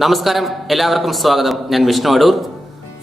നമസ്കാരം. എല്ലാവർക്കും സ്വാഗതം. ഞാൻ വിഷ്ണു അടൂർ.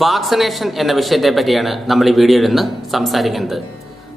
വാക്സിനേഷൻ എന്ന വിഷയത്തെ പറ്റിയാണ് നമ്മൾ ഈ വീഡിയോയിൽ നിന്ന് സംസാരിക്കുന്നത്.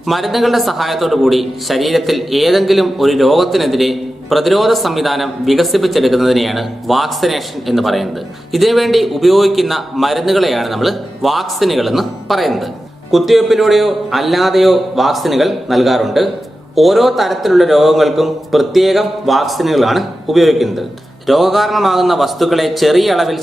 മരുന്നുകളുടെ സഹായത്തോടു കൂടി ശരീരത്തിൽ ഏതെങ്കിലും ഒരു രോഗത്തിനെതിരെ പ്രതിരോധ സംവിധാനം വികസിപ്പിച്ചെടുക്കുന്നതിനെയാണ് വാക്സിനേഷൻ എന്ന് പറയുന്നത്. ഇതിനുവേണ്ടി ഉപയോഗിക്കുന്ന മരുന്നുകളെയാണ് നമ്മൾ വാക്സിനുകൾ എന്ന് പറയുന്നത്. കുത്തിവയ്പ്പിലൂടെയോ അല്ലാതെയോ വാക്സിനുകൾ നൽകാറുണ്ട്. ഓരോ തരത്തിലുള്ള രോഗങ്ങൾക്കും പ്രത്യേകം വാക്സിനുകളാണ് ഉപയോഗിക്കുന്നത്. രോഗകാരണമാകുന്ന വസ്തുക്കളെ ചെറിയ അളവിൽ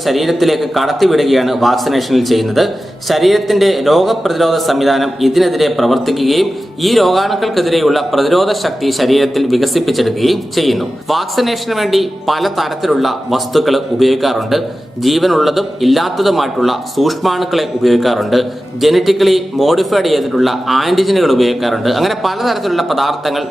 ശരീരത്തിലേക്ക് കടത്തിവിടുകയാണ് വാക്സിനേഷനിൽ ചെയ്യുന്നത്. ശരീരത്തിന്റെ രോഗപ്രതിരോധ സംവിധാനം ഇതിനെതിരെ പ്രവർത്തിക്കുകയും ഈ രോഗാണുക്കൾക്കെതിരെയുള്ള പ്രതിരോധ ശക്തി ശരീരത്തിൽ വികസിപ്പിച്ചെടുക്കുകയും ചെയ്യുന്നു. വാക്സിനേഷന് വേണ്ടി പല തരത്തിലുള്ള വസ്തുക്കൾ ഉപയോഗിക്കാറുണ്ട്. ജീവനുള്ളതും ഇല്ലാത്തതുമായിട്ടുള്ള സൂക്ഷ്മാണുക്കളെ ഉപയോഗിക്കാറുണ്ട്. ജനറ്റിക്കലി മോഡിഫൈഡ് ചെയ്തിട്ടുള്ള ആന്റിജനുകൾ ഉപയോഗിക്കാറുണ്ട്. അങ്ങനെ പലതരത്തിലുള്ള പദാർത്ഥങ്ങൾ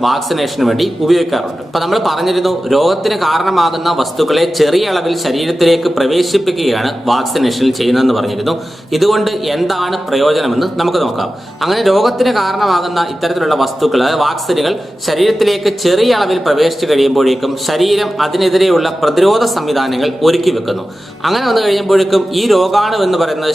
വാക്സിനേഷന് വേണ്ടി ഉപയോഗിക്കാറുണ്ട്. അപ്പൊ നമ്മൾ പറഞ്ഞിരുന്നു രോഗത്തിന് കാരണമാകുന്ന വസ്തുക്കളെ ചെറിയ അളവിൽ ശരീരത്തിലേക്ക് പ്രവേശിപ്പിക്കുകയാണ് വാക്സിനേഷനിൽ ചെയ്യുന്നതെന്ന് പറഞ്ഞിരുന്നു. ഇതുകൊണ്ട് എന്താണ് പ്രയോജനമെന്ന് നമുക്ക് നോക്കാം. അങ്ങനെ രോഗത്തിന് കാരണമാകുന്ന ഇത്തരത്തിലുള്ള വസ്തുക്കൾ വാക്സിനുകൾ ശരീരത്തിലേക്ക് ചെറിയ അളവിൽ പ്രവേശിച്ചു കഴിയുമ്പോഴേക്കും ശരീരം അതിനെതിരെയുള്ള പ്രതിരോധ സംവിധാനങ്ങൾ ഒരുക്കി വെക്കുന്നു. അങ്ങനെ വന്നു കഴിയുമ്പോഴേക്കും ഈ രോഗാണു എന്ന് പറയുന്നത്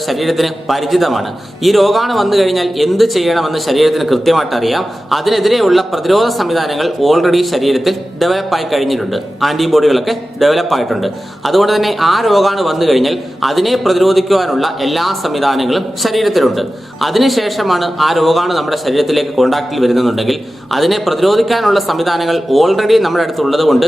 ശരീരത്തിന് പരിചിതമാണ്. ഈ രോഗാണു വന്നു കഴിഞ്ഞാൽ എന്ത് ചെയ്യണമെന്ന് ശരീരത്തിന് കൃത്യമായിട്ട് അറിയാം. അതിനെതിരെയുള്ള പ്രതിരോധ സംവിധാനങ്ങൾ ഓൾറെഡി ശരീരത്തിൽ ഡെവലപ്പായി കഴിഞ്ഞിട്ടുണ്ട്. ആന്റിബോഡികളൊക്കെ ഡെവലപ്പ് ആയിട്ടുണ്ട്. അതുകൊണ്ട് തന്നെ ആ രോഗാണു വന്നു കഴിഞ്ഞാൽ അതിനെ പ്രതിരോധിക്കുവാനുള്ള എല്ലാ സംവിധാനങ്ങളും ശരീരത്തിലുണ്ട്. അതിനുശേഷമാണ് ആ രോഗാണു നമ്മുടെ ശരീരത്തിലേക്ക് കോണ്ടാക്റ്റിൽ വരുന്നുണ്ടെങ്കിൽ അതിനെ പ്രതിരോധിക്കാനുള്ള സംവിധാനങ്ങൾ ഓൾറെഡി നമ്മുടെ അടുത്തുള്ളത് കൊണ്ട്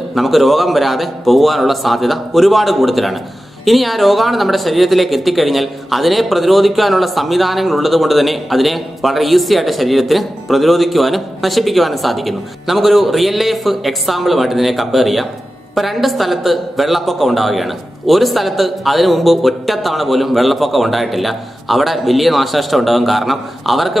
നമുക്ക് രോഗം വരാതെ പോകാനുള്ള സാധ്യത ഒരുപാട് കൂടുതലാണ്. ഇനി ആ രോഗാണു നമ്മുടെ ശരീരത്തിലേക്ക് എത്തിക്കഴിഞ്ഞാൽ അതിനെ പ്രതിരോധിക്കാനുള്ള സംവിധാനങ്ങൾ ഉള്ളത് കൊണ്ട് തന്നെ അതിനെ വളരെ ഈസി ആയിട്ട് ശരീരത്തിന് പ്രതിരോധിക്കുവാനും നശിപ്പിക്കുവാനും സാധിക്കുന്നു. നമുക്കൊരു റിയൽ ലൈഫ് എക്സാമ്പിളുമായിട്ട് ഇതിനെ കമ്പയർ ചെയ്യാം. ഇപ്പൊ രണ്ട് സ്ഥലത്ത് വെള്ളപ്പൊക്കം ഉണ്ടാവുകയാണ്. ഒരു സ്ഥലത്ത് അതിനു മുമ്പ് ഒറ്റത്തവണ പോലും വെള്ളപ്പൊക്കം ഉണ്ടായിട്ടില്ല. അവിടെ വലിയ നാശനഷ്ടം ഉണ്ടാകും കാരണം അവർക്ക്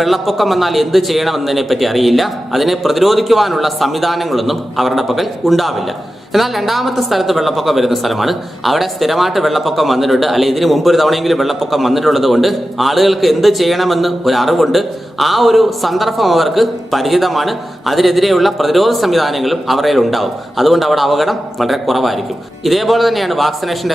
വെള്ളപ്പൊക്കം വന്നാൽ എന്ത് ചെയ്യണമെന്നതിനെ പറ്റി അറിയില്ല. അതിനെ പ്രതിരോധിക്കുവാനുള്ള സംവിധാനങ്ങളൊന്നും അവരുടെ പക്കൽ ഉണ്ടാവില്ല. എന്നാൽ രണ്ടാമത്തെ സ്ഥലത്ത് വെള്ളപ്പൊക്കം വരുന്ന സ്ഥലമാണ്. അവിടെ സ്ഥിരമായിട്ട് വെള്ളപ്പൊക്കം വന്നിട്ടുണ്ട്. അല്ലെങ്കിൽ ഇതിന് മുമ്പ് ഒരു തവണയെങ്കിലും വെള്ളപ്പൊക്കം വന്നിട്ടുള്ളത് കൊണ്ട് ആളുകൾക്ക് എന്ത് ചെയ്യണമെന്ന് ഒരു അറിവുണ്ട്. ആ ഒരു സന്ദർഭം അവർക്ക് പരിചിതമാണ്. അതിനെതിരെയുള്ള പ്രതിരോധ സംവിധാനങ്ങളും അവരുടെ ഉണ്ടാവും. അതുകൊണ്ട് അവിടെ അപകടം വളരെ കുറവായിരിക്കും. ഇതേപോലെ തന്നെയാണ് വാക്സിനേഷന്റെ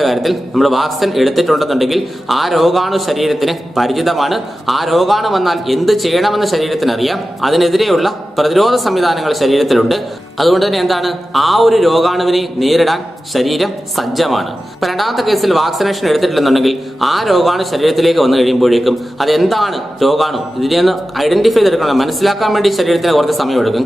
കാര്യത്തിൽ. നമ്മൾ വാക്സിൻ എടുത്തിട്ടുണ്ടെന്നുണ്ടെങ്കിൽ ആ രോഗാണു ശരീരത്തിന് പരിചിതമാണ്. ആ രോഗാണു വന്നാൽ എന്ത് ചെയ്യണമെന്ന് ശരീരത്തിന് അറിയാം അതിനെതിരെയുള്ള പ്രതിരോധ സംവിധാനങ്ങൾ ശരീരത്തിലുണ്ട്. അതുകൊണ്ട് തന്നെ എന്താണ് ആ ഒരു രോഗാണുവിനെ നേരിടാൻ ശരീരം സജ്ജമാണ്. ഇപ്പൊ രണ്ടാമത്തെ കേസിൽ വാക്സിനേഷൻ എടുത്തിട്ടില്ലെന്നുണ്ടെങ്കിൽ ആ രോഗാണു ശരീരത്തിലേക്ക് വന്നു കഴിയുമ്പോഴേക്കും അത് എന്താണ് രോഗാണു? ഇതിനെ ഒന്ന് ഐഡന്റിഫൈ ചെയ്തെടുക്കണം. മനസ്സിലാക്കാൻ വേണ്ടി ശരീരത്തിന് കുറച്ച് സമയമെടുക്കും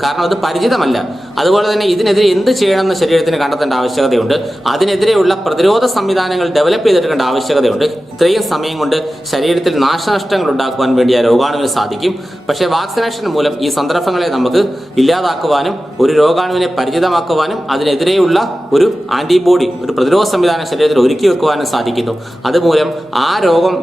കാരണം അത് പരിചിതമല്ല. അതുപോലെ തന്നെ ഇതിനെതിരെ എന്ത് ചെയ്യണമെന്ന് ശരീരത്തിന് കണ്ടെത്തേണ്ട ആവശ്യകതയുണ്ട്. അതിനെതിരെയുള്ള പ്രതിരോധ സംവിധാനങ്ങൾ ഡെവലപ്പ് ചെയ്തെടുക്കേണ്ട ആവശ്യകതയുണ്ട്. ഇത്രയും സമയം കൊണ്ട് ശരീരത്തിൽ നാശനഷ്ടങ്ങൾ ഉണ്ടാക്കുവാൻ വേണ്ടി ആ രോഗാണുവിന് സാധിക്കും. പക്ഷേ വാക്സിനേഷൻ മൂലം ഈ സന്ദർഭങ്ങളെ നമുക്ക് ഇല്ലാതാക്കുവാനും ഒരു രോഗാണുവിനെ പരിചിതമാക്കുവാനും അതിനെതിരെയുള്ള ഒരു ആന്റിബോഡി ഒരു പ്രതിരോധ സംവിധാനം ശരീരത്തിൽ ഒരുക്കി വെക്കുവാനും സാധിക്കുന്നു. അതുമൂലം ആ രോഗം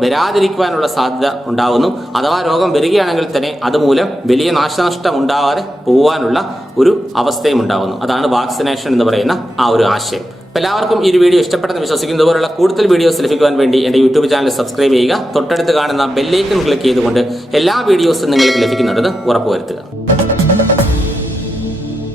വരാതിരിക്കുവാനുള്ള സാധ്യത ഉണ്ടാകുന്നു അഥവാ രോഗം വരികയാണെങ്കിൽ തന്നെ അതുമൂലം വലിയ നാശനഷ്ടം ഉണ്ടാവാതെ പോകാനുള്ള ഒരു അവസ്ഥയും ഉണ്ടാകുന്നു അതാണ് വാക്സിനേഷൻ എന്ന് പറയുന്ന ആ ഒരു ആശയം. എല്ലാവർക്കും ഈ ഒരു വീഡിയോ ഇഷ്ടപ്പെട്ടെന്ന് വിശ്വസിക്കുന്നു. ഇതുപോലുള്ള കൂടുതൽ വീഡിയോസ് ലഭിക്കുവാൻ വേണ്ടി എന്റെ യൂട്യൂബ് ചാനൽ സബ്സ്ക്രൈബ് ചെയ്യുക. തൊട്ടടുത്ത് കാണുന്ന ബെല്ലൈക്കൺ ക്ലിക്ക് ചെയ്തുകൊണ്ട് എല്ലാ വീഡിയോസും നിങ്ങൾക്ക് ലഭിക്കുന്നുണ്ടെന്ന് ഉറപ്പുവരുത്തുക.